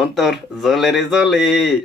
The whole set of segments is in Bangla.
অন্তর জ্বলে রে জ্বলে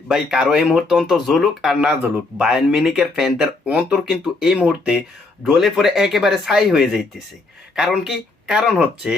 ভাই, কারও এই মুহূর্তে অন্তর জ্বলুক আর না জ্বলুক বায়ান মিনিকের ফ্যানদের অন্তর কিন্তু এই মুহূর্তে জ্বলে পরে একেবারে ছাই হয়ে যাইতেছে। কারণ কি? কারণ হচ্ছে,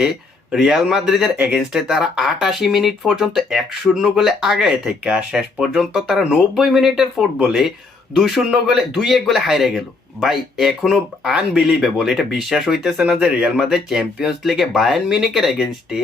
রিয়াল মাদ্রিদের এগেনস্টে তারা আটাশি মিনিট পর্যন্ত এক শূন্য গোলে আগায় থেকে শেষ পর্যন্ত তারা নব্বই মিনিটের ফুটবলে দুই শূন্য গোলে, দুই এক গোলে হাইরে গেল। ভাই, এখনও আনবিলিভেবল এটা বিশ্বাস হইতেছে না যে রিয়াল মাদ্রিদ চ্যাম্পিয়ন্স লিগে বায়ান মিনিকের এগেনস্টে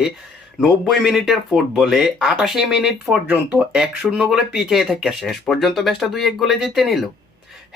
নব্বই মিনিটের ফুটবলে আটাশি মিনিট পর্যন্ত এক শূন্য গোলে পিছিয়ে থেকে শেষ পর্যন্ত ম্যাচটা দুই এক গোলে জিতে নিল।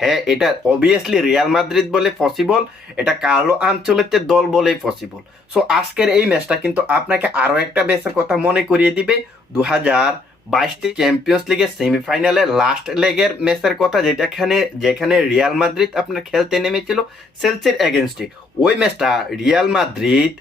হ্যাঁ এটা অবভিয়াসলি রিয়াল মাদ্রিদ বলে পসিবল এটা কার্লো আঞ্চলিকের দল বলেই পসিবল সো আজকের এই ম্যাচটা কিন্তু আপনাকে আরও একটা ম্যাচের কথা মনে করিয়ে দিবে। দু হাজার বাইশটি চ্যাম্পিয়ন্স লিগের সেমিফাইনালে লাস্ট লেগের ম্যাচের কথা যেটাখানে যেখানে রিয়াল মাদ্রিদ আপনার খেলতে নেমেছিল সেলসির এগেনস্টে ওই ম্যাচটা রিয়াল মাদ্রিদ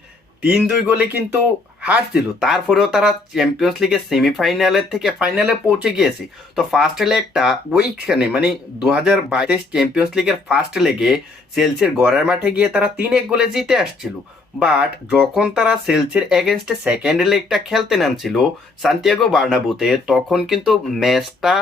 তিন দুই গোলে কিন্তু হারছিল। তারপরেও তারা চ্যাম্পিয়ন্স লিগের সেমিফাইনালের থেকে ফাইনালে পৌঁছে গিয়েছে। তো ফার্স্ট লেগটা ওইখানে মানে দু হাজার বাইশ চ্যাম্পিয়ন্স লিগের ফার্স্ট লেগে সেলসির গড়ের মাঠে গিয়ে তারা তিন এক গোলে জিতে আসছিল। বাট যখন তারা সেলসির এগেনস্টে সেকেন্ড লেগটা খেলতে নামছিল সান্তিয়াগো বার্নাবুতে তখন কিন্তু ম্যাচটা,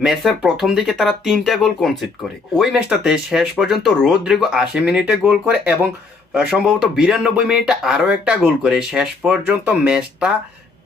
ম্যাচের প্রথম দিকে তারা তিনটা গোল কনসিড করে। ওই ম্যাচটাতে শেষ পর্যন্ত রোদ্রিগো আশি মিনিটে গোল করে এবং সম্ভবত বিরানব্বই মিনিটে আরও একটা গোল করে। শেষ পর্যন্ত ম্যাচটা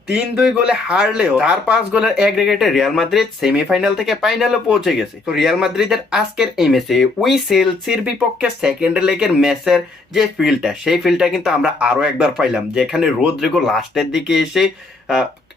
তিন দুই গোলে হারলেও চার, পাঁচ গোলের এগ্রিগেটে রিয়াল মাদ্রিদ সেমিফাইনাল থেকে ফাইনালে পৌঁছে গেছে। তো রিয়াল মাদ্রিদের আজকের এই ম্যাচে ওই সেলসির বিপক্ষে সেকেন্ড লেগের ম্যাচের যে ফিল্ডটা সেই ফিল্ডটা কিন্তু আমরা আরও একবার পাইলাম, যেখানে রোদ্রিগো লাস্টের দিকে এসে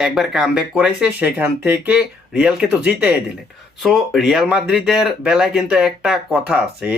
একবার কামব্যাক করাইছে, সেখান থেকে রিয়ালকে তো জিতে দিলেন। সো রিয়াল মাদ্রিদের বেলায় কিন্তু একটা কথা আছে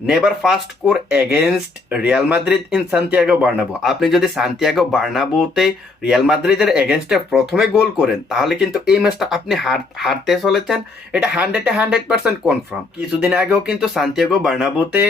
never first core against Real Madrid in Santiago Bernabeu আপনি যদি সান্তিয়াগো বার্নাবোতে রিয়াল মাদ্রিদের এগেনস্টে প্রথমে গোল করেন, তাহলে কিন্তু এই ম্যাচটা আপনি হারতে চলেছেন। এটা হান্ড্রেডে হান্ড্রেড পার্সেন্ট কনফার্ম কিছুদিন আগেও কিন্তু সান্তিয়াগো বার্নাবোতে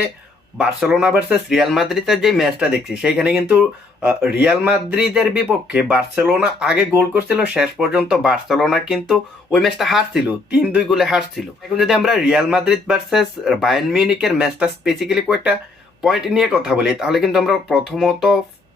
বার্সেলোনা ভার্সেস রিয়াল মাদ্রিদের যে ম্যাচটা দেখছি, সেইখানে কিন্তু রিয়াল মাদ্রিদের বিপক্ষে বার্সেলোনা আগে গোল করছিল, শেষ পর্যন্ত বার্সেলোনা কিন্তু ওই ম্যাচটা হারছিল তিন দুই গোলে হারছিল। এখন যদি আমরা রিয়াল মাদ্রিদ ভার্সেস বায়ান মিউনিকের ম্যাচটা স্পেসিক্যালি কয়েকটা পয়েন্ট নিয়ে কথা বলি, তাহলে কিন্তু আমরা প্রথমত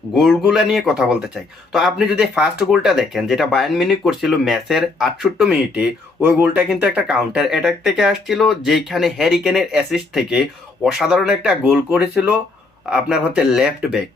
গোলগুলা নিয়ে কথা বলতে চাই। তো আপনি যদি ফার্স্ট গোলটা দেখেন, যেটা বায়ান মিনিক করছিল ম্যাচের আটষট্টি মিনিটে, ওই গোলটা কিন্তু একটা কাউন্টার অ্যাটাক থেকে আসছিল যেখানে হ্যারিকেনের অ্যাসিস্ট থেকে অসাধারণ একটা গোল করেছিল আপনার হচ্ছে লেফট ব্যাক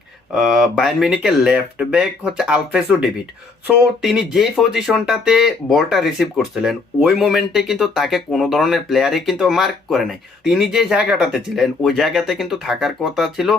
বায়ান মিনিকের লেফট ব্যাক হচ্ছে আলফেসো ডেভিড সো তিনি যেই পজিশনটাতে বলটা রিসিভ করছিলেন, ওই মোমেন্টে কিন্তু তাকে কোনো ধরনের প্লেয়ারই কিন্তু মার্ক করে নাই। তিনি যে জায়গাটাতে ছিলেন, ওই জায়গাতে কিন্তু থাকার কথা ছিল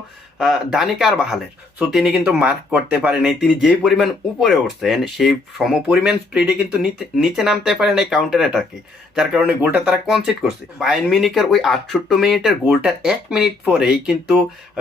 দানিকার বাহালের সো তিনি কিন্তু মার্ক করতে পারেনি তিনি যেই পরিমাণ উপরে উঠছেন, সেই সম পরিমাণ স্পিডে কিন্তু নিচে- নামতে পারে নাই কাউন্টার অ্যাটাকে যার কারণে গোলটা তারা কনসিড করছে। বায়ান মিনিকের ওই আটষট্টি মিনিটের গোলটার এক মিনিট পরেই কিন্তু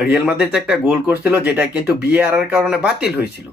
রিয়াল মাদ্রিদ একটা গোল করছিল, যেটা কিন্তু বিআর কারণে বাতিল হয়েছিল।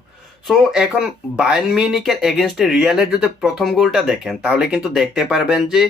সো এখন বায়ান মিউনিকের এগেনস্টে রিয়ালের যদি প্রথম গোলটা দেখেন, তাহলে কিন্তু দেখতে পারবেন যে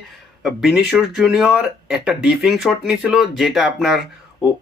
বিনিশুস জুনিয়র একটা ডিফিং শট নিয়েছিল যেটা আপনার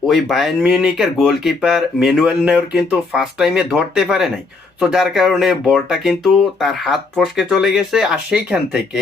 ওই বায়ান মিউনিকের গোলকিপার ম্যানুয়াল নেওর কিন্তু ফার্স্ট টাইমে ধরতে পারে নাই। তো যার কারণে বলটা কিন্তু তার হাত ফসকে চলে গেছে আর সেইখান থেকে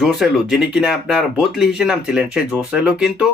জোসেলু যিনি কিনা আপনার বদলি হিসেবে নাম ছিলেন সেই জোসেলু কিন্তু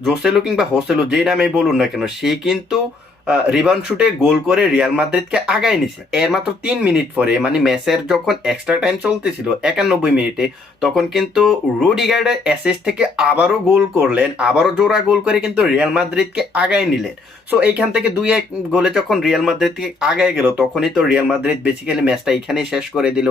জোসেলু কিংবা হোসেলু যেই নামেই বলুন না কেন, সে কিন্তু রিবাউন্ড শুটে গোল করে রিয়াল মাদ্রিদকে আগায় নিছে। এর মাত্র তিন মিনিট পরে মানে ম্যাচের যখন এক্সট্রা টাইম চলতেছিল, একানব্বই মিনিটে, তখন কিন্তু রুডিগার্ডের অ্যাসেস থেকে আবারও গোল করলেন, আবারও জোড়া গোল করে কিন্তু রিয়াল মাদ্রিদকে আগায় নিলেন। সো এইখান থেকে দুই এক গোলে যখন রিয়াল মাদ্রিদ থেকে আগায় গেল, তখনই তো রিয়াল মাদ্রিদ বেসিক্যালি ম্যাচটা এখানেই শেষ করে দিল।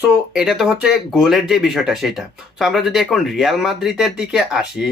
সো এটা তো হচ্ছে গোলের যে বিষয়টা, সেটা। সো আমরা যদি এখন রিয়াল মাদ্রিদের দিকে আসি,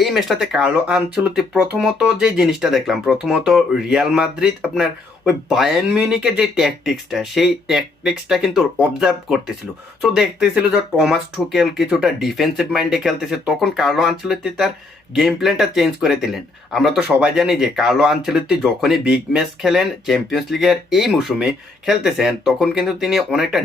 এই ম্যাচটাতে কার্লো আনচলতি প্রথমত যে জিনিসটা দেখলাম, প্রথমত রিয়াল মাদ্রিদ আপনার ওই বায়ান মিউনিকের যে ট্যাকটিক্সটা সেই ট্যাকটিক্সটা কিন্তু অবজার্ভ করতেছিল। সো দেখতেছিল যে টমাস ঠুকেল কিছুটা ডিফেন্সিভ মাইন্ডে খেলতেছে। তখন কার্লো আনচলতি তার গেম প্ল্যানটা চেঞ্জ করে দিলেন। আমরা তো সবাই জানি যে কার্লো আনচলতি যখনই বিগ ম্যাচ খেলেন চ্যাম্পিয়ন্স লিগের এই মৌসুমে খেলতেছেন, তখন কিন্তু তিনি অনেকটা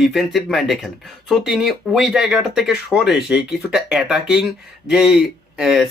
ডিফেন্সিভ মাইন্ডে খেলেন। সো তিনি ওই জায়গাটা থেকে সরে এসে কিছুটা অ্যাটাকিং যেই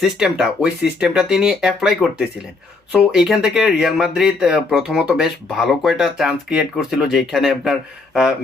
সিস্টেমটা ওই সিস্টেমটা তিনি অ্যাপ্লাই করতেছিলেন। সো এইখান থেকে রিয়াল মাদ্রিদ প্রথমত বেশ ভালো কয়টা চান্স ক্রিয়েট করছিল, যেখানে আপনার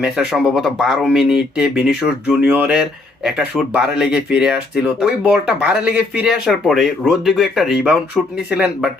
ম্যাচের সম্ভবত বারো মিনিটে বিনিশোর জুনিয়রের একটা শুট বারে লেগে ফিরে আসছিল। ওই বলটা বারে লেগে ফিরে আসার পরে রোদ্রিগো একটা রিবাউন্ড শুট নিয়েছিলেন বাট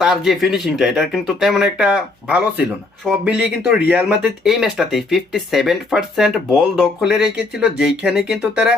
তার যে ফিনিশিংটা এটা কিন্তু তেমন একটা ভালো ছিল না। সব মিলিয়ে কিন্তু রিয়াল মাদ্রিদ এই ম্যাচটাতে ফিফটি সেভেন পার্সেন্ট বল দখলে রেখেছিল, যেইখানে কিন্তু তারা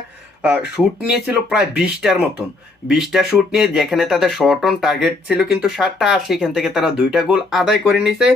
শুট নিয়েছিল প্রায় বিশটার মতন। বিশটা শ্যুট নিয়ে যেখানে তাদের শর্ট অন টার্গেট ছিল কিন্তু সাতটা আর সেখান থেকে তারা দুইটা গোল আদায় করে নিছে।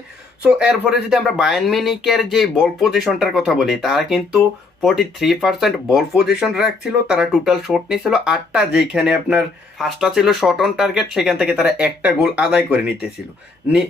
সো এরপরে যদি আমরা বায়ান মিনিকের যে বল পজিশনটার কথা বলি, তারা কিন্তু forty three percent ball possession রাখছিল তারা টোটাল শট নিয়েছিল আটটা যেখানে আপনার ফার্স্টটা ছিল শর্ট অন টার্গেট সেখান থেকে তারা একটা গোল আদায় করে নিতেছিল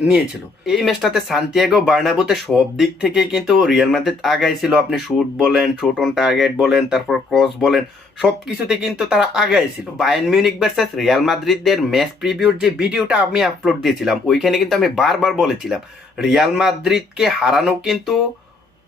নিয়েছিল। এই ম্যাচটাতে সান্তিয়াগো বার্নাবুতে সব দিক থেকে কিন্তু রিয়াল মাদ্রিদ আগাইছিল, আপনি শুট বলেন শট অন টার্গেট বলেন, তারপর ক্রস বলেন সব কিছুতে কিন্তু তারা আগাইছিল। বায়ান মিউনিক ভার্সেস রিয়াল মাদ্রিদের ম্যাচ প্রিভিউর যে ভিডিওটা আমি আপলোড দিয়েছিলাম, ওইখানে কিন্তু আমি বারবার বলেছিলাম রিয়াল মাদ্রিদকে হারানো কিন্তু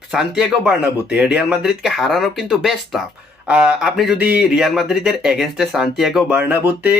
সান্তিয়াগো বার্নাবুতে রিয়াল মাদ্রিদকে হারানো কিন্তু বেশ টাফ আপনি যদি রিয়াল মাদ্রিদের এগেনস্টে সান্তিয়াগো বার্নাবুতে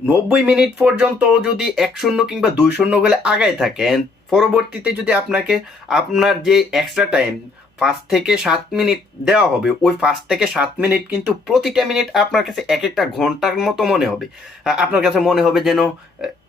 নব্বই মিনিট পর্যন্ত যদি এক শূন্য কিংবা দুই শূন্য গোলে আগায় থাকেন, পরবর্তীতে যদি আপনাকে আপনার যে এক্সট্রা টাইম পাঁচ থেকে সাত মিনিট দেওয়া হবে, ওই পাঁচ থেকে সাত মিনিট কিন্তু প্রতিটা মিনিট আপনার কাছে এক একটা ঘণ্টার মতো মনে হবে। আপনার কাছে মনে হবে যেন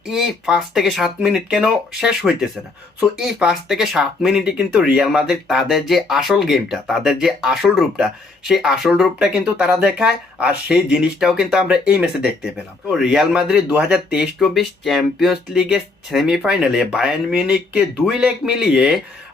এই পাঁচ থেকে সাত মিনিট কেন শেষ হইতেছে না? সো এই পাঁচ থেকে সাত মিনিটে কিন্তু রিয়াল মাদ্রিদ তাদের যে আসল গেমটা তাদের যে আসল রূপটা, সেই আসল রূপটা কিন্তু তারা দেখায় আর সেই জিনিসটাও কিন্তু আমরা এই ম্যাচে দেখতে পেলাম। তো রিয়াল মাদ্রিদ দু হাজার তেইশ চব্বিশ চ্যাম্পিয়ন্স লিগের সেমিফাইনালে বায়ান মিউনিককে দুই লেগ মিলিয়ে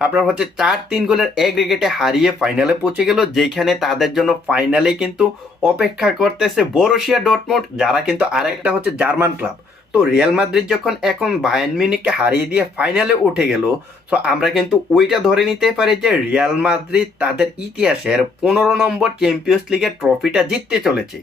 আপনার হচ্ছে চার তিন গোলের এক এগ্রিগেটে হারিয়ে ফাইনালে পৌঁছে গেল, যেখানে তাদের জন্য ফাইনালে কিন্তু অপেক্ষা করতেছে বরোশিয়া ডটমোট যারা কিন্তু আরেকটা হচ্ছে জার্মান ক্লাব তো রিয়াল মাদ্রিদ যখন এখন বায়ান মিউনিককে হারিয়ে দিয়ে ফাইনালে উঠে গেল সো আমরা কিন্তু ওইটা ধরে নিতে পারি যে রিয়াল মাদ্রিদ তাদের ইতিহাসের পনেরো নম্বর চ্যাম্পিয়ন্স লিগের ট্রফিটা জিততে চলেছে।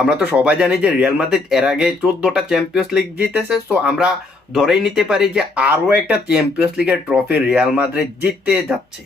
আমরা তো সবাই জানি যে রিয়াল মাদ্রিদ এর আগে চোদ্দোটা চ্যাম্পিয়ন্স লিগ জিতেছে সো আমরা ধরেই নিতে পারি যে আরও একটা চ্যাম্পিয়ন্স লিগের ট্রফি রিয়াল মাদ্রিদ জিততে যাচ্ছে।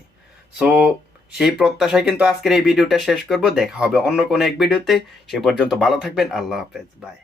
সো সেই প্রত্যাশায় কিন্তু আজকের এই ভিডিওটা শেষ করব। দেখা হবে অন্য কোনো এক ভিডিওতে। সে পর্যন্ত ভালো থাকবেন। আল্লাহ হাফেজ। বাই